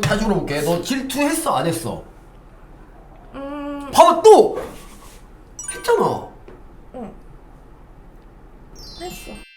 다시 물어볼게. 너 질투했어 안 했어? 음, 봐봐 또 했잖아. 응. 했어.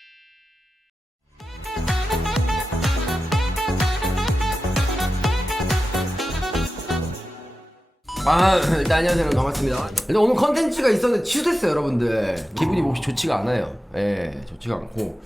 아 일단 안녕하세요. 반갑습니다. 일단 오늘 컨텐츠가 있었는데 취소됐어요 여러분들. 기분이 몹시 좋지가 않아요. 예 좋지가 않고.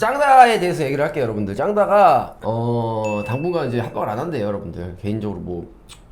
짱다에 대해서 얘기를 할게요 여러분들. 짱다가 어 당분간 이제 합방을 안 한대요 여러분들. 개인적으로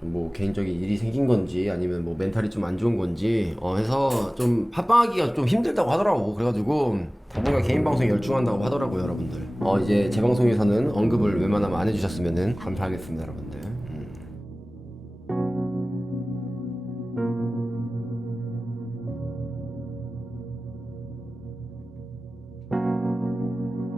뭐뭐 개인적인 일이 생긴 건지 아니면 뭐 멘탈이 좀 안 좋은 건지 어 해서 좀 합방하기가 좀 힘들다고 하더라고. 그래가지고 당분간 개인 방송 열중한다고 하더라고요 여러분들. 어 이제 제 방송에서는 언급을 웬만하면 안 해주셨으면은 감사하겠습니다 여러분들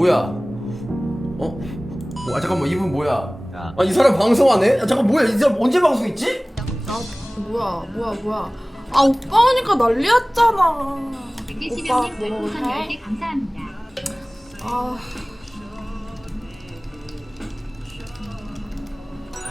뭐야? 어? 어, 아 잠깐만 이분 뭐야? 야. 아 이 사람 방송하네? 아 잠깐 뭐야 이 사람 언제 방송했지? 아, 뭐야, 뭐야, 뭐야. 아, 오빠 오니까 난리였잖아. 오빠, 별풍선 뭐 해? 10개 감사합니다. 아.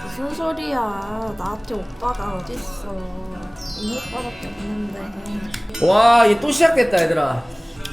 무슨 소리야. 나한테 오빠가 어딨어. 이 오빠밖에 없는데. 와, 얘 또 시작됐다, 얘들아.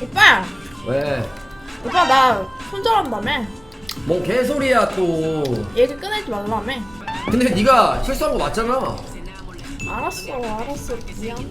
오빠! 왜? 오빠, 나 손절한다며. 뭔 개소리야 또. 얘기 끊지 말라며. 근데 네가 실수한 거 맞잖아. 알았어, 알았어. 미안해.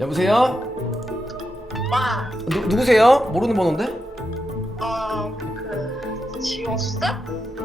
여보세요? 오빠, 누, 누구세요? 모르는 번호인데? 어, 그, 지웠어?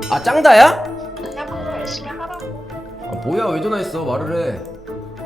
아, 짱다야? 그냥 방송 열심히 하라고. 아, 뭐야, 왜 전화했어? 말을 해.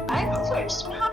아니, 방송 열심히 하라고.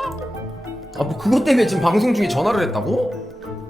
아, 뭐 그것 때문에 지금 방송 중에 전화를 했다고?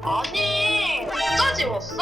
아니, 진짜 지웠어?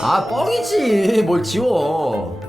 아, 뻥이지. 뭘 지워.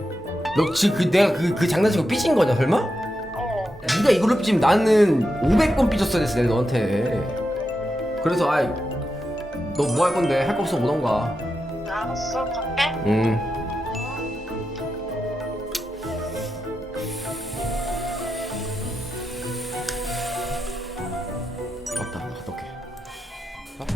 너 지금 그 내가 그, 그 장난치고 삐진 거냐, 설마? 어. 네가 이걸로 삐지면 나는 500번 삐졌어야 됐어 내가 너한테 그래서 아이 너 뭐 할 건데 할 거 없어 오던가 알았어, 갈게. 음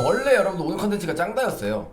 그러니까 원래 여러분들 오늘 컨텐츠가 짱다였어요.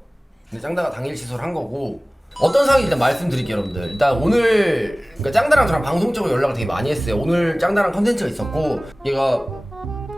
근데 짱다가 당일 취소를 한 거고 어떤 상황인지 일단 말씀드릴게요 여러분들. 일단 오늘 그러니까 짱다랑 저랑 방송적으로 연락을 되게 많이 했어요. 오늘 짱다랑 컨텐츠가 있었고 얘가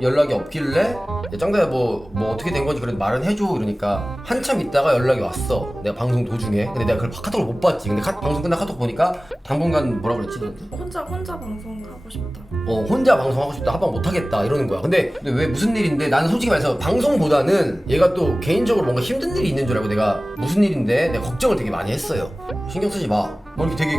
연락이 없길래 야, 짱다야 뭐, 뭐 어떻게 된 건지 그래도 말은 해줘 이러니까 한참 있다가 연락이 왔어. 내가 방송 도중에. 근데 내가 그걸 카톡을 못 봤지. 근데 카- 방송 끝나 카톡 보니까 당분간 뭐라 그랬지 너한테? 혼자, 혼자 방송 하고 싶다. 어 혼자 방송하고 싶다. 합방 못하겠다. 이러는 거야. 근데, 근데 왜 무슨 일인데? 나는 솔직히 말해서 방송보다는 얘가 또 개인적으로 뭔가 힘든 일이 있는 줄 알고 내가 무슨 일인데? 내가 걱정을 되게 많이 했어요. 신경 쓰지 마뭐 이렇게 되게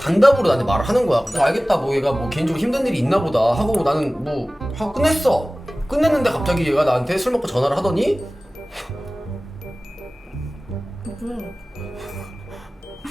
단답으로 나한테 말을 하는 거야 그래서 알겠다 뭐 얘가 뭐 개인적으로 힘든 일이 있나 보다 하고 나는 뭐 하고 끝냈어 끝냈는데 갑자기 얘가 나한테 술 먹고 전화를 하더니 음.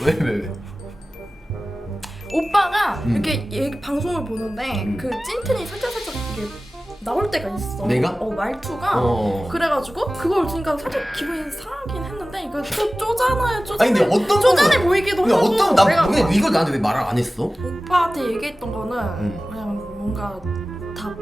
왜왜 왜? 오빠가 음. 이렇게 얘 방송을 보는데 음. 그 찐텐이 살짝 살짝 이게 나올 때가 있어. 내가? 어 말투가. 어 그래가지고 그걸 들으니까 살짝 기분이 상하긴 했는데 이거 또 쪼잖아요 쪼잔해. 아니 근데 어떤 쪼잔해 거는- 보이기도 근데 하고. 어떤 나 내가 근데 이걸 나한테 왜 말을 안 했어? 오빠한테 얘기했던 거는 음. 그냥 뭔가 다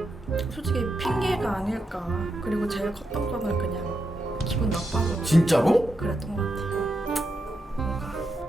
솔직히 핑계가 아닐까. 그리고 제일 컸던 거는 그냥 기분 나빠서 진짜로? 그랬던 것 같아요.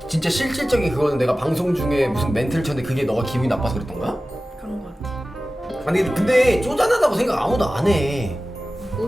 진짜 실질적인 그거는 내가 방송 중에 무슨 멘트를 쳤는데 그게 너가 기분이 나빠서 그랬던 거야? 아니 근데 쪼잔하다고 생각 아무도 안 해.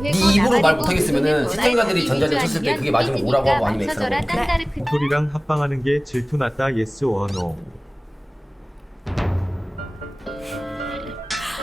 네 입으로 말 못하겠으면은 시청자들이 전자를 쳤을 때 그게 맞으면 오라고 하고 아니면 X라고 하고. 딴따르크 소리랑 합방하는 게 질투 났다 예스 원오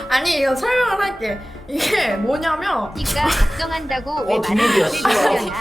아니 이거 설명을 할게. 이게 뭐냐면 니까 걱정한다고 왜 어, 말을 못해 씨발. 주려나.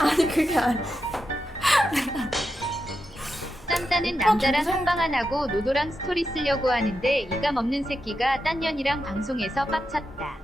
아니 그게 아니. 쌈따는 오빠 남자랑. 합방 안 하고 노도랑 스토리 쓰려고 하는데 이감 없는 새끼가 딴 년이랑 방송에서 빡쳤다.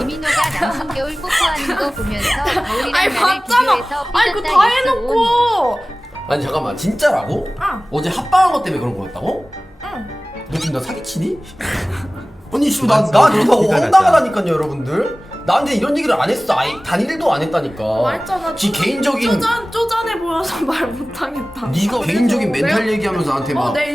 이민호가 남순 겨울 뽀뽀하는 거 보면서 겨울이랑 나를 봤잖아. 비교해서 아니 그거 삐졌다 다 예스 온. 해놓고. 아니 잠깐만 진짜라고? 응, 어제 합방한 것 때문에 그런 거였다고? 응. 너 지금 나 사기치니? 아니 씨나나 기다렸다. 엉당하다니까요 여러분들. 나한테 이런 얘기를 안 했어. 아예 단일도 안 했다니까. 말했잖아. 지 개인적인 쪼잔 쪼잔해 보여서 말 못하겠다. 네가 개인적인 멘탈 내가- 얘기하면서 나한테 막 어, 내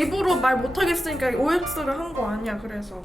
입으로 말 못하겠으니까 OX를 한 거 아니야. 그래서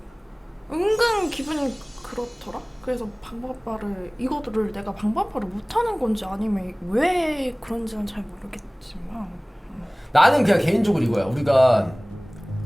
은근 기분이 그렇더라. 그래서 방방바를 이거를 내가 방방바를 못하는 건지 아니면 왜 그런지는 잘 모르겠지만 나는 그냥 개인적으로 이거야. 우리가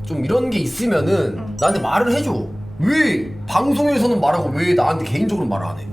좀 이런 게 있으면은 응. 나한테 말을 해줘. 왜 방송에서는 말하고 왜 나한테 개인적으로 말을 안 해?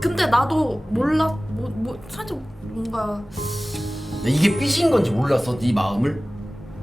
근데 나도 몰라 뭐, 뭐 살짝 뭔가 이게 삐진 건지 몰랐어, 네 마음을.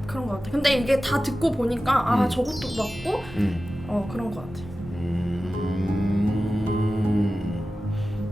그런 것 같아. 근데 이게 다 듣고 보니까 아 음. 저것도 맞고 음. 어 그런 것 같아. 음.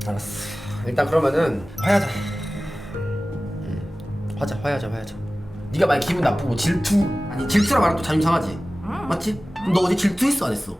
알았어. 일단 그러면은 화해하자. 음. 화자, 화해하자, 화해하자. 네가 만약 기분 나쁘고 질투 아니 질투라 말하면 또 자존심 상하지. 음. 맞지? 그럼 너 어제 질투했어 안 했어?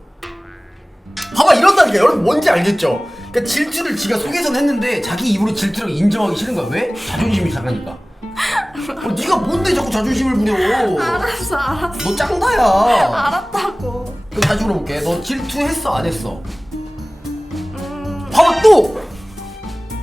봐봐 이런다니까 여러분 뭔지 알겠죠? 그러니까 질투를 지가 속에선 했는데 자기 입으로 질투라고 인정하기 싫은 거야 왜? 자존심이 상하니까 어, 네가 뭔데 자꾸 자존심을 부려 알았어 알았어 너 짱다야 알았다고. 그럼 다시 물어볼게 너 질투했어 안 했어? 음. 봐봐 또!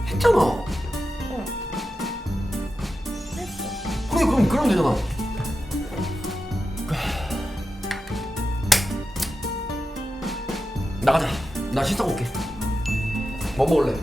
했잖아 어. 했어. 그래 그럼 그러면 되잖아 나가자 나 식사 올게 뭐 먹을래?